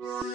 Hi,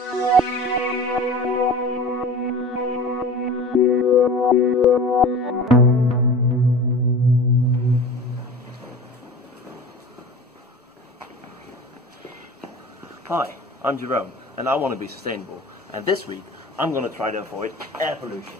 I'm Jerome, and I want to be sustainable. And this week, I'm going to try to avoid air pollution.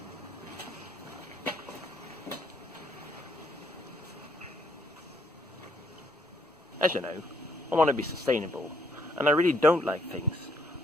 As you know, I want to be sustainable, and I really don't like things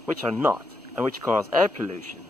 which are not and which cause air pollution.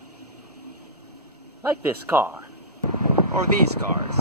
Like this car, or these cars.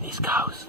These cows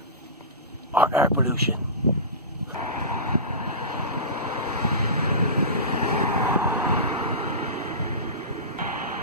are air pollution.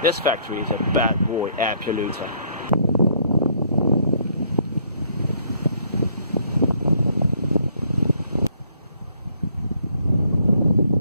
This factory is a bad boy air polluter.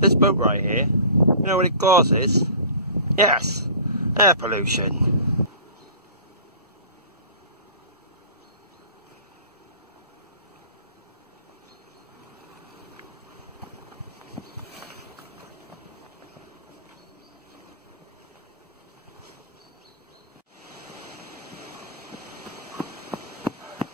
This boat right here, you know what it causes? Yes, air pollution.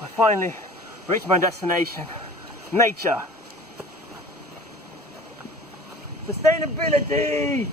I finally reached my destination, nature. Sustainability!